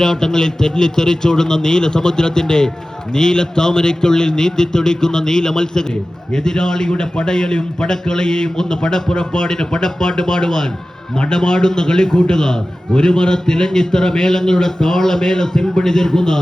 പോരാട്ടങ്ങളിൽ തെല്ലിത്തെറിച്ചോടുന്ന നീല സമുദ്രത്തിന്റെ നീല താമരയ്ക്കുള്ളിൽ നീന്തിത്തുടിക്കുന്ന നീല മത്സര എതിരാളിയുടെ പടയളിയും പടക്കളയെയും ഒന്ന് പടപ്പുറപ്പാടിന് പടപ്പാട്ട് പാടുവാൻ നടമാടുന്ന കളിക്കൂട്ടുകാർ. ഒരു മറ തിലഞ്ഞിത്തറ മേളങ്ങളുടെ താളമേല സിംപണി തീർക്കുന്ന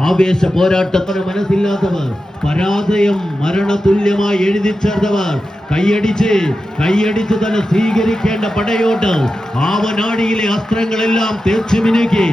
ആവേശ പോരാട്ടത്തിന് മനസ്സില്ലാത്തവർ പരാജയം മരണതുല്യമായി എഴുതി ചേർത്തവർ കൈയടിച്ച് കൈയടിച്ച് തന്നെ സ്വീകരിക്കേണ്ട പടയോട്ട് ആവനാടിയിലെ അസ്ത്രങ്ങളെല്ലാം തേച്ചു മിനുക്കി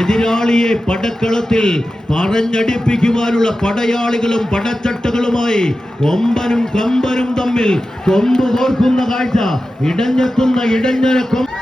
എതിരാളിയെ പടക്കളത്തിൽ പറഞ്ഞടിപ്പിക്കുവാനുള്ള പടയാളികളും പടച്ചട്ടകളുമായി ഒമ്പനും കമ്പനും തമ്മിൽ കൊമ്പ് കോർക്കുന്ന കാഴ്ച ഇടഞ്ഞെത്തുന്ന ഇടഞ്ഞര കൊമ്പ്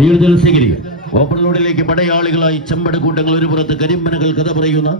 കയ്യൂർ സ്വീകരിക്കും ഓപ്പൺ റോഡിലേക്ക് പടയാളികളായി ചെമ്പട കൂട്ടങ്ങൾ ഒരു പുറത്ത് കരിമ്പനകൾ കഥ പറയുന്ന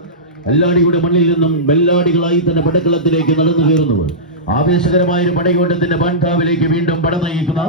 എല്ലാടിയുടെ മണ്ണിൽ നിന്നും ബെല്ലാടികളായി തന്നെ പടക്കളത്തിലേക്ക് നടന്നു കയറുന്നവർ ആവേശകരമായ ഒരു പടയോട്ടത്തിന്റെ പാൻകാവിലേക്ക് വീണ്ടും പട നയിക്കുന്ന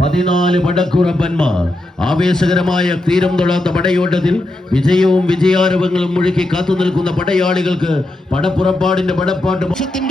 പതിനാല് പടക്കുറപ്പന്മാർ. ആവേശകരമായ തീരം തൊടാത്ത പടയോട്ടത്തിൽ വിജയവും വിജയാരവങ്ങളും മുഴുക്കി കാത്തു നിൽക്കുന്ന പടയാളികൾക്ക് പടപ്പുറപ്പാടിന്റെ പടപ്പാട്ട്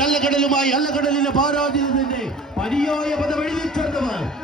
അല്ലകടലുമായി അല്ലകടലിന്റെ പാരാജിതത്തിന്റെ പര്യായ പദം എഴുതി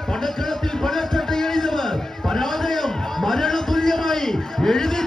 പടക്കളത്തിൽ പടച്ചട്ട എഴുതിയവർ പരാജയം മരണതുല്യമായി എഴുതി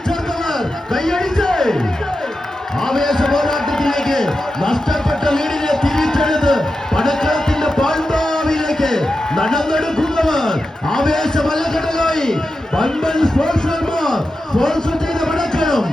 നടന്നെടുക്കുന്നവർ ആവേശ മലകടലായി പൻപൻ സ്പോൺസർമാർ സ്പോൺസർ ചെയ്ത പടക്കം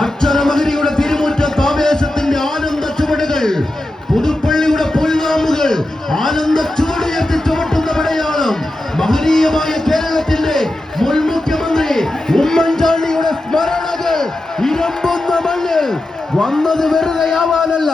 അക്ഷരമഹരിയുടെ തിരുമുറ്റത്ത് ആവേശത്തിന്റെ ആനന്ദ ചുവടുകൾ പുതുപ്പള്ളിയുടെ പുൽനാമുകൾ ആനന്ദ ചുവടുയർത്തി ചുവട്ടുന്ന പടയാളം മഹനീയമായ കേരളത്തിന്റെ മുൻ മുഖ്യമന്ത്രി ഉമ്മൻചാണ്ടിയുടെ സ്മരണകൾ ഇരമ്പുന്ന മണ്ണിൽ. വന്നത് വെറുതെയാവാനല്ല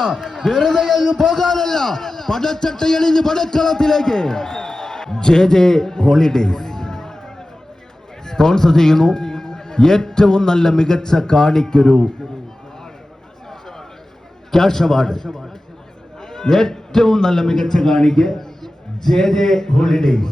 വെറുതെ അങ്ങ് പോകാനല്ല പടച്ചട്ടയണിഞ്ഞ് പടക്കളത്തിലേക്ക്. ജെ ജെ ഹോളിഡേസ് സ്പോൺസർ ചെയ്യുന്നു. ഏറ്റവും നല്ല മികച്ച കാണിക്കൊരു ക്യാഷ് അവാർഡ്. ഏറ്റവും നല്ല മികച്ച കാണിക്ക് ജെ ജെ ഹോളിഡേസ്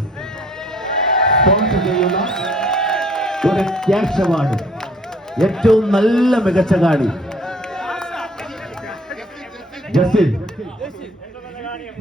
സ്പോൺസർ ചെയ്യുന്ന ഒരു ക്യാഷ് അവാർഡ്. ഏറ്റവും നല്ല മികച്ച കാണി. ജസ്റ്റിൻ.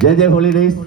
ജെ ജെ ഹോളിഡേസ്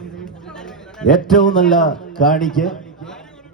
ഏറ്റവും നല്ല കാണിക്ക്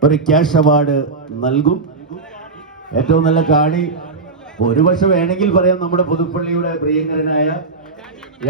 ഒരു ക്യാഷ് അവാർഡ് നൽകും. ഏറ്റവും നല്ല കാണി ഒരു വർഷം വേണമെങ്കിൽ പറയാം നമ്മുടെ പുതുപ്പള്ളിയുടെ പ്രിയങ്കരനായ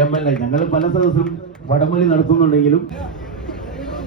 എം എൽ എ. ഞങ്ങൾ പല ദിവസവും വടംവലി നടത്തുന്നുണ്ടെങ്കിലും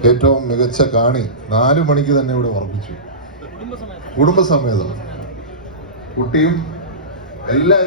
ഏറ്റവും മികച്ച കാണി നാലു മണിക്ക് തന്നെ ഇവിടെ ഉറപ്പിച്ചു. കുടുംബസമേതം. കുട്ടിയും എല്ലാ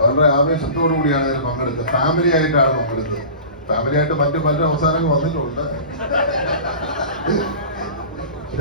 വളരെ ആവേശത്തോടു കൂടിയാണ് പങ്കെടുത്തത്. ഫാമിലി ആയിട്ടാണ് പങ്കെടുത്തത്. ഫാമിലി ആയിട്ട് മറ്റു പല അവസാനങ്ങൾ വന്നിട്ടുണ്ട്.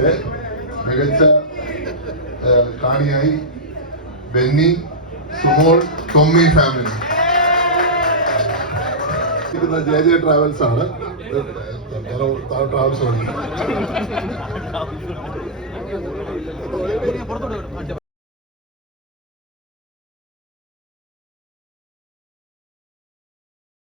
പക്ഷേ മികച്ച കാണിയായി ബെന്നി സുമോൾ ടൊമ്മി ഫാമിലി. ഇരിക്കുന്ന ജെ ജെ ട്രാവൽസ് ആണ്. ട്രാവൽസ്